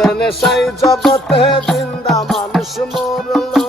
পীড়িতের নেশাই জগতে জিন্দা মানুষ মরলো।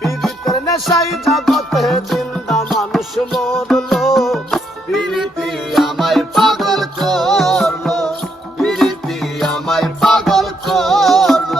পীড়িতের নেশাই জগতে জিন্দা মানুষ মরলো। পীড়িতি আমায় পাগল করল। পীড়িতি আমায় পাগল করল।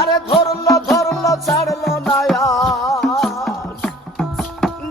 আরে ধরলো ধরলো, ছাড়লো না আর।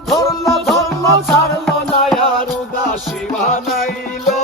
ধরলো ধরলো, ছাড়লো না আর উদাসী বানাইলো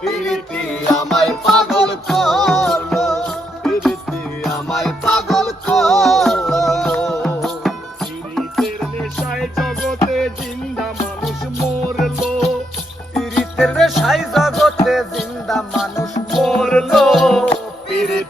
প্রীতি আমায় পাগল করল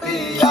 প্রীতি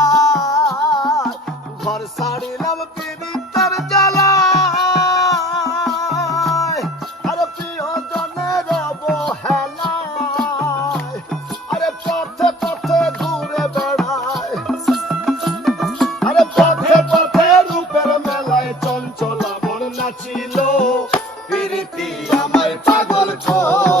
আমায় পাগল করল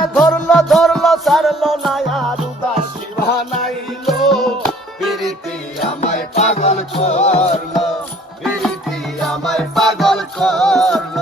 আরে ধরলো ধরলো, ছাড়লো না, আর উদাসী বানাইলো প্রীতি আমায় পাগল করল, প্রীতি আমায় পাগল করল।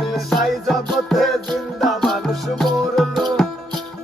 নেশায় জগতে জিন্দা মানুষ মরলো।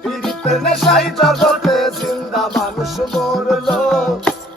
প্রীতির নেশায় জগতে জিন্দা মানুষ মরলো।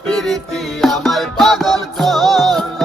প্রীতি আমায় পাগল করল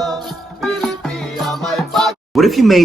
আমায় পাগল What if you made